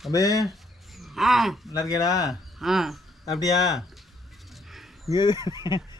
தம்பி ஆ. நல்லா இருக்கியாடா? ஆ. அப்படியா?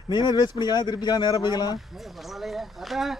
நீங்களும் வேஸ்ட் பண்ணிக்கலாம் திருப்பிக்கலாம் நேராக போய்க்கலாம் பரவாயில்லையே அதான்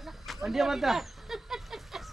வண்டியை பார்த்தா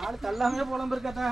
ஆள் தள்ளாமே புலம்பு இருக்காத்தா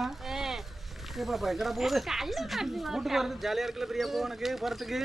இப்போ எங்கடா போகுது வீட்டுக்கு வரது ஜாலியாக இருக்குல்ல பிரியா போ உனக்கு போகிறதுக்கு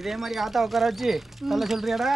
இதே மாதிரி ஆத்தா உட்கார வச்சு தள்ள சொல்றியாடா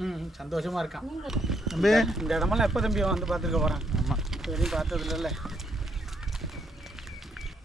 ம் சந்தோஷமா இருக்கான். தம்பி. இந்த இடமெல்லாம் எப்போ தம்பி வந்து பார்த்துருக்க போகிறான் ஆமாம் எதையும் பார்த்தது இல்லைல்ல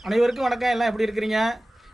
அனைவருக்கும் வணக்கம். எல்லாம் எப்படி இருக்கிறீங்க?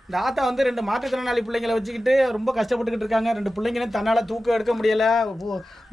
இந்த ஆத்தா வந்து ரெண்டு மாற்றுத்திறனாளி பிள்ளைங்களை வச்சுக்கிட்டு ரொம்ப கஷ்டப்பட்டுக்கிட்டு இருக்காங்க. ரெண்டு பிள்ளைங்களும் தன்னால் தூக்கம் எடுக்க முடியலை.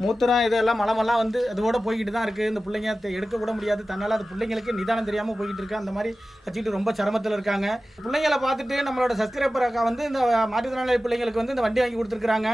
மூத்திரம் இதெல்லாம் மலமெல்லாம் வந்து அதோட போய்கிட்டு தான் இருக்குது இந்த பிள்ளைங்க எடுக்கக்கூட எடுக்க முடியாது. தன்னால் அது பிள்ளைங்களுக்கு நிதானம் தெரியாமல் போய்கிட்டு இருக்கு. அந்த மாதிரி வச்சுக்கிட்டு ரொம்ப சிரமத்தில் இருக்காங்க. பிள்ளைங்களை பார்த்துட்டு நம்மளோட சப்ஸ்கிரைபர் அக்கா வந்து இந்த மாற்றுத்திறனாளி பிள்ளைங்களுக்கு வந்து இந்த வண்டி வாங்கி கொடுத்துருக்காங்க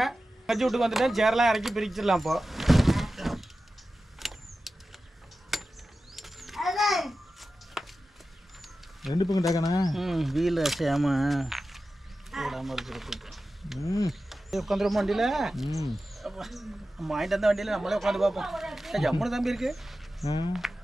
வச்சு விட்டு வந்துட்டு சேர்லாம் இறக்கி பிரிச்சிடலாம் இப்போது ரெண்டு பக்கம் டாக்கண்ணா. ம் வீல் அசையாம போடாமல் இருக்கிறது ம். உட்காந்துருமா வண்டியில்? ம். நம்ம வாங்கிட்டு வந்த வண்டியில் நம்மளே உட்காந்து பார்ப்போம். ஏய், ஜம்முன்னு தம்பி இருக்கு.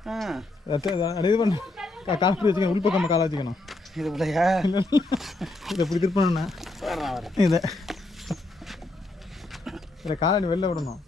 ஆ. இது பண்ணு. கா- கால் இப்படி வச்சுக்கணும் உள் பக்கம் காலை வச்சுக்கணும். இது பிள்ளையா இதை இப்படி திருப்பணும்ண்ணா இதை. இதில் காலை நீ வெளில விடணும்.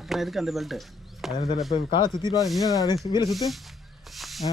அப்புறம் எதுக்கு அந்த பெல்ட்டு அது இப்போ காலை சுற்றிட்டு நீ வீலை சுற்று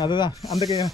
அதுதான். அந்த கையை.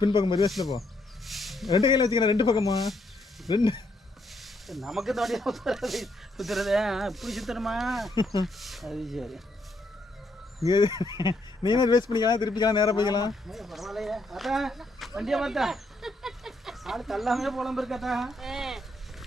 பின்பக்கம் ரிவர்ஸில் போ. ரெண்டு கையில் வச்சுக்கிறேன் ரெண்டு பக்கமா? ரெண்டு. நமக்கு சுற்றுறது சுற்றுறது இப்படி சுற்றணுமா அது சரி. நீங்களும் வேஸ்ட் பண்ணிக்கலாம் திருப்பிக்கலாம் நேராக போய்க்கலாம். பரவாயில்லையே. அதான் வண்டியை பார்த்தா. ஆள் தள்ளாமே புலம்பு இருக்காத்தா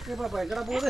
இப்போ எங்கடா போகுது?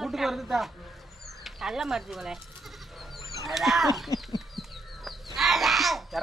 வீட்டுக்கு வருதுதா கள்ள மாட்டு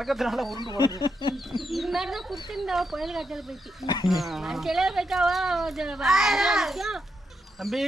போல இறக்கத்தினால உருண்டு போடுது இது மாதிரி தான் கொடுத்துருந்தா புயல் காய்ச்சல் போயிட்டு. மனுஷிலே போயிட்டாவா இது வ- அதெல்லாம் முக்கியம். தம்பி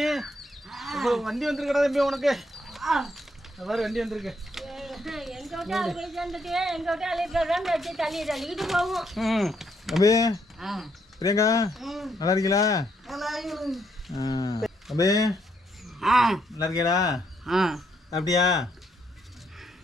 வண்டி வந்திருக்கடா தம்பி உனக்கு. மாதிரி வண்டி வந்திருக்கு. பிரியங்கா நல்லா இருக்கீங்களா? தம்பி ஆ. நல்லா இருக்கியாடா ஆ. அப்படியா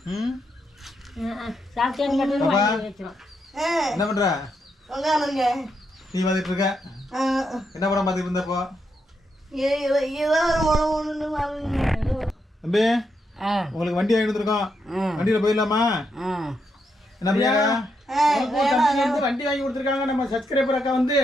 ம்? என்ன பண்ற? நீ பார்த்துட்டு இருக்க? என்ன படம் பார்த்துட்டு இருந்தப்போ தம்பி ஆ. உங்களுக்கு வண்டி வாங்கி கொடுத்துருக்கோம் வண்டியில் போயிடலாமா? வண்டி வாங்கி கொடுத்துருக்காங்க. நம்ம சப்ஸ்கிரைபர் அக்கா வந்து.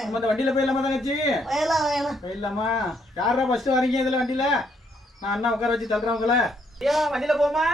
நம்ம அந்த வண்டியில போயிடலாமா தங்கச்சி? போயிடலாமா யாரா ஃபர்ஸ்ட் வரீங்க இதுல வண்டியில? நான் அண்ணா உட்கார வச்சு ஐயா வண்டியில போமா?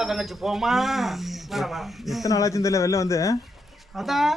தங்கச்சி எத்தனை நாளாச்சும் தெரியல வெளில வந்து? அதான்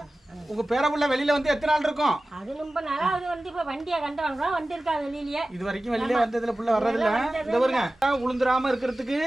உங்க பேரப்புள்ள வெளியில வந்து எத்தனை நாள் இருக்கும்? அது ரொம்ப நல்லா அது வந்து இப்போ வண்டியை கண்டு வண்டி இருக்கா வெளியிலயே? இது வரைக்கும் வெளியில வந்ததுல புள்ள வர்றதில்ல இந்த பாருங்க. உளுந்துராம இருக்கிறதுக்கு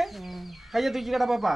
கையை தூக்கி கடை பாப்பா.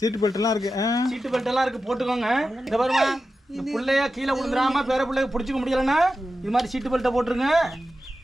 சீட்டு பெல்ட்லாம் இருக்கு. ஆ. சீட்டு பெல்ட் எல்லாம் இருக்கு போட்டுக்கோங்க. இந்த பாருங்க இந்த புள்ளைய கீழே விழுந்துடாம பேர பிள்ளைய பிடிச்சிக்க முடியலன்னா இது மாதிரி சீட்டு பெல்ட்டை போட்டுருங்க.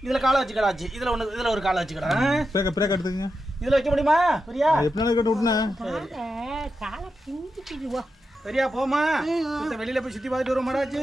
இதுல காலை வச்சுக்கடாச்சு இதுல ஒண்ணு இதுல ஒரு காலை வச்சுக்கடா பிரேக்க பிரேக் எடுத்துக்கங்க. இதுல வைக்க முடியுமா? பெரியா? எப்படி கட்டு விட்டுனேன்? பெரியா போமா வெளியில போய் சுத்தி பார்த்துட்டு வருவோம் மாடாச்சு.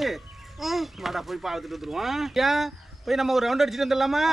வாடா போய் பார்த்துட்டு வந்துருவோம் ஏன் போய் நம்ம ஒரு ரவுண்ட் அடிச்சுட்டு வந்துடலாமா?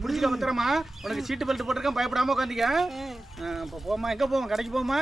பிடிச்சிக்க பத்திரமா உனக்கு சீட்டு பெல்ட் போட்டிருக்கேன் பயப்படாம உட்காந்துக்க இப்போ போமா எங்க போவோம்? கடைக்கு போமா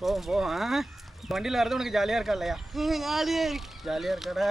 போவோம் போவோம் வண்டியில் வரது உனக்கு ஜாலியாக இருக்கா இல்லையா? ஜாலியாக இருக்காடா.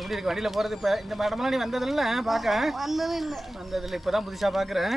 எப்படி இருக்கு? வண்டியில் போகிறது இப்போ இந்த மேடம்லாம் நீ வந்ததில்ல? பார்க்க வந்ததில்லை. இப்போ தான் புதுசாக பார்க்குறேன்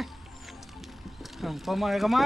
போமா வேகமா.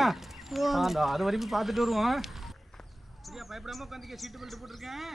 அந்த அது வரைக்கும் பார்த்துட்டு வருவோம். சரியா பயப்படாம உட்காந்துக்க சீட்டு பெல்ட் போட்டிருக்கேன்.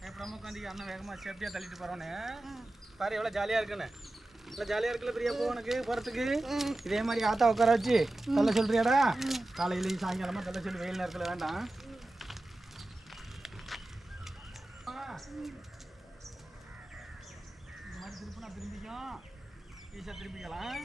பயப்படாம உட்காந்துக்க அண்ணன் வேகமாக சேஃப்டியாக தள்ளிட்டு போகிறோன்னு பாரு எவ்வளோ ஜாலியாக இருக்குன்னு. எவ்வளோ ஜாலியாக இருக்குல்ல பெரிய போ உனக்கு போகிறதுக்கு இதே மாதிரி ஆத்தா உட்கார வச்சு தள்ள சொல்றியாடா? காலையிலையும் சாயங்காலமாக தள்ள சொல்லி வெயில் நேரத்தில் வேண்டாம். திருப்பினா திரும்பிக்கும். ஈஸியாக திரும்பிக்கலாம்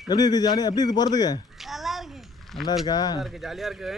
எப்படி இருக்கு ஜாலி? எப்படி இருக்கு போகிறதுக்கு நல்லா இருக்கா. நல்லா இருக்கு? ஜாலியாக இருக்கு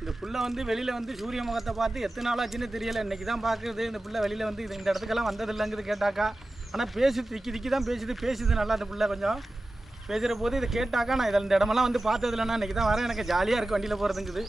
இந்த புள்ள வந்து வெளியில் வந்து சூரிய முகத்தை பார்த்து எத்தனை நாள் ஆச்சுன்னு தெரியல. இன்னைக்கு தான் பார்க்குறது. இந்த புள்ள வெளியில் வந்து இது இந்த இடத்துக்கெல்லாம் வந்ததில்லைங்கிறது கேட்டாக்கா. ஆனால் பேசி திக்கி திக்கி தான் பேசுது. பேசுது நல்லா இந்த புள்ள கொஞ்சம். பேசுகிற போது இதை கேட்டாக்கா நான் இதில் இந்த இடமெல்லாம் வந்து பார்த்ததில்லைண்ணா இன்னைக்கு தான் வரேன். எனக்கு ஜாலியாக இருக்கு வண்டியில் போகிறதுங்குது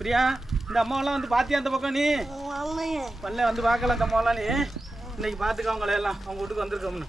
பிரியா இந்த அம்மாவெல்லாம் வந்து பார்த்தியா அந்த பக்கம் நீ? பண்ண வந்து பார்க்கலாம் கம்மாலாம் நீ இன்னைக்கு பார்த்துக்க அவங்கள எல்லாம். அவங்க வீட்டுக்கு வந்திருக்கோம்னு.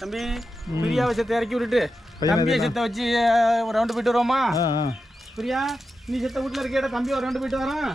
தம்பி பிரியாவை செத்த இறக்கி விட்டுட்டு. தம்பியை செத்த வச்சு ஒரு ரவுண்டு போயிட்டு வருவோமா? பிரியா நீ செத்த வீட்டில் இருக்கிட தம்பி ஒரு ரவுண்டு போயிட்டு வரான்.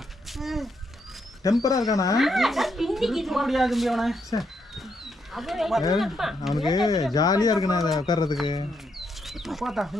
டெம்பரா இருக்கானா? முடியாது தம்பி அவனை. அவனுக்கு ஜாலியா இருக்குண்ணா அதை உட்கார்றதுக்கு.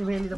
வேண்டியதை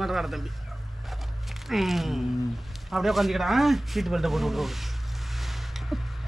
மாட்டாடா தம்பி. அப்படியே உட்காந்துக்கடா சீட்டு பெல்ட்டை போட்டு விட்ருவோம்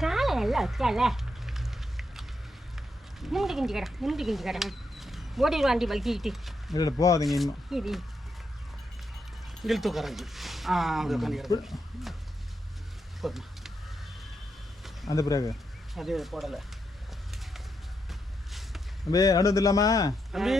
காலை எல்லாம் வச்சால நிமிடி கிஞ்சி கடை நிமிடி கிஞ்சி கடை. ஓடிடுவாண்டி வலிக்கிட்டு இல்லை போகாதீங்க இன்னும். இது இழுத்து உட்காராங்க ஆ போதுமா அந்த பிறகு. அது போடலை. தம்பி நடு வந்துடலாமா? தம்பி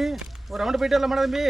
ஒரு ரவுண்டு போயிட்டு வரலாமாடா தம்பி?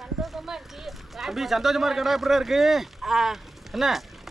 சந்தோஷமா இருக்கு தம்பி சந்தோஷமா இருக்கடா எப்படிடா இருக்கு? என்ன?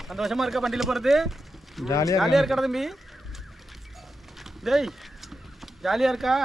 சந்தோஷமா இருக்கா வண்டியில் போகிறது ஜாலியா ஜாலியாக இருக்காடா. தம்பி. டேய் ஜாலியாக இருக்கா?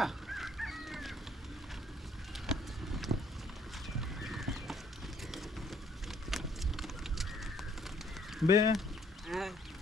தம்பி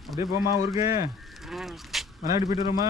அப்படியே போமா ஊருக்கு. மனாடி போயிட்டு வருமா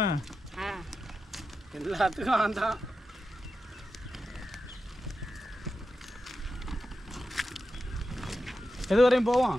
எல்லாத்துக்கும் ஆந்தான் எது வரையும் போவோம்?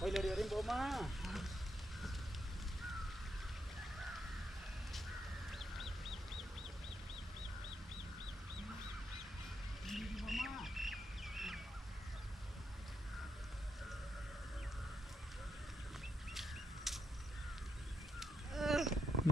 கோயிலடி வரையும் போமா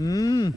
ம்.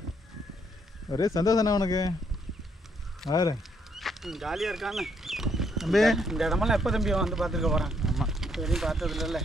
ஒரே சந்தோஷம் உனக்கு. ஆறு. ஜாலியாக இருக்கான்னு தம்பி. இந்த இடமெல்லாம் எப்போ தம்பி வந்து பார்த்துருக்க போகிறேன் ஆமாம் எதையும் பார்த்தது இல்லைல்ல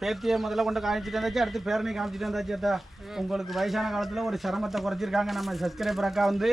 பேத்தியை முதல்ல கொண்டு காமிச்சிட்டு வந்தாச்சு அடுத்து பேரனை காமிச்சிட்டு அத்தா. உங்களுக்கு வயசான காலத்தில் ஒரு சிரமத்தை குறைச்சிருக்காங்க நம்ம சப்ஸ்கிரைபர் அக்கா வந்து.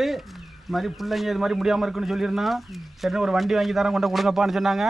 இது மாதிரி பிள்ளைங்க இது மாதிரி முடியாமல் இருக்குன்னு சொல்லியிருந்தோம் சரின்னு ஒரு வண்டி வாங்கி தரேன் கொண்டு கொடுங்கப்பான்னு சொன்னாங்க.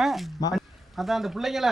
அதான் அந்த பிள்ளைங்கள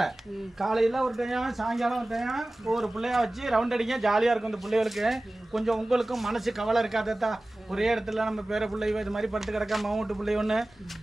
காலையில் ஒரு டைம் சாயங்காலம் ஒரு டைம் ஒவ்வொரு பிள்ளையா வச்சு ரவுண்ட் அடிக்க ஜாலியாக இருக்கும் அந்த பிள்ளைகளுக்கு. கொஞ்சம் உங்களுக்கும் மனசு கவலை இருக்காதா ஒரே இடத்துல நம்ம பேர பிள்ளை இது மாதிரி படுத்து கிடக்க மவுட்டு பிள்ளை ஒன்று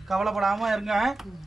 கவலைப்படாமல் இருங்க.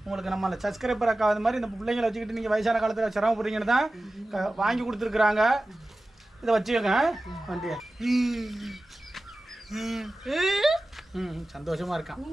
உங்களுக்கு நம்ம சப்ஸ்கிரைபர் அது மாதிரி இந்த பிள்ளைங்களை வச்சுக்கிட்டு நீங்கள் வயசான காலத்தில் சிரமப்படுறீங்கன்னு தான் க- வாங்கி கொடுத்துருக்குறாங்க. இதை வச்சுக்கோங்க. வண்டியை. ம் சந்தோஷமா இருக்கான்.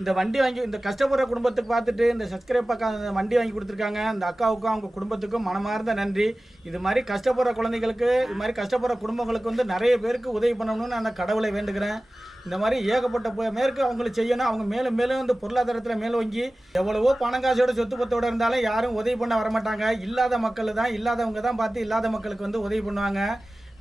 இந்த வண்டி வாங்கி இந்த கஷ்டப்படுற குடும்பத்துக்கு பார்த்துட்டு இந்த சப்ஸ்கிரைப் அக்கா இந்த வண்டி வாங்கி கொடுத்துருக்காங்க. இந்த அக்காவுக்கும் அவங்க குடும்பத்துக்கும் மனமார்ந்த நன்றி. இது மாதிரி கஷ்டப்படுற குழந்தைகளுக்கு இது மாதிரி கஷ்டப்படுற குடும்பங்களுக்கு வந்து நிறைய பேருக்கு உதவி பண்ணணும்னு நான் கடவுளை வேண்டுகிறேன். இந்த மாதிரி ஏகப்பட்ட மேற்கு அவங்களுக்கு செய்யணும். அவங்க மேலும் மேலும் இந்த பொருளாதாரத்தில் மேல் வாங்கி எவ்வளவோ பணம் காசோட சொத்து பத்தோட இருந்தாலும் யாரும் உதவி பண்ண வரமாட்டாங்க. இல்லாத மக்கள் தான் இல்லாதவங்க தான் பார்த்து இல்லாத மக்களுக்கு வந்து உதவி பண்ணுவாங்க.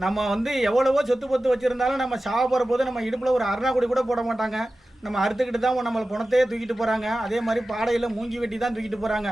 நம்ம வந்து எவ்வளவோ சொத்து பொத்து வச்சுருந்தாலும் நம்ம சாவ போகிற போது நம்ம இடுப்பில் ஒரு அருணாக்குடி கூட போட மாட்டாங்க. நம்ம அறுத்துக்கிட்டு தான் நம்மளை பணத்தையே தூக்கிட்டு போகிறாங்க அதே மாதிரி பாடையில் மூங்கி வெட்டி தான் தூக்கிட்டு போகிறாங்க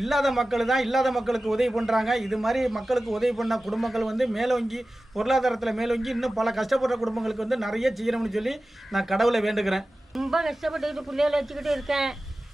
இல்லாத மக்கள் தான் இல்லாத மக்களுக்கு உதவி பண்ணுறாங்க இது மாதிரி மக்களுக்கு உதவி பண்ண குடும்பங்கள் வந்து மேலோங்கி பொருளாதாரத்தில் மேலோங்கி இன்னும் பல கஷ்டப்படுற குடும்பங்களுக்கு வந்து நிறைய செய்யணும்னு சொல்லி நான் கடவுளை வேண்டுகிறேன். ரொம்ப கஷ்டப்பட்டுக்கிட்டு பிள்ளைகளை வச்சுக்கிட்டு இருக்கேன்.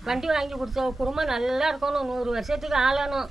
வண்டி வாங்கி கொடுத்த குடும்பம் நல்லா இருக்கணும். நூறு வருஷத்துக்கு ஆளணும்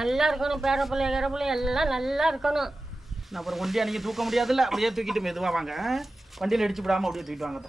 நல்லா இருக்கணும். பேர பிள்ளை பிள்ளை எல்லாம் நல்லா இருக்கணும். நான் அப்புறம் ஒண்டியா நீங்கள் தூக்க முடியாதுல்ல அப்படியே தூக்கிட்டு மெதுவாக வாங்க. வண்டியில் அடிச்சு விடாமல் அப்படியே தூக்கிட்டு வாங்க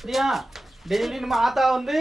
சரியா? டெய்லி நம்ம ஆத்தா வந்து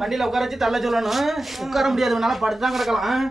வண்டியில் உட்கார வச்சு தள்ள சொல்லணும். உட்கார முடியாது உன்னால படுத்து தான் கிடக்கலாம்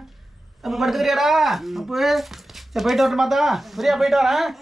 நம்ம படுத்துக்கிறியாடா? அப்போ சரி போயிட்டு வரட்டும் மாத்தா சரியா போயிட்டு வரேன்.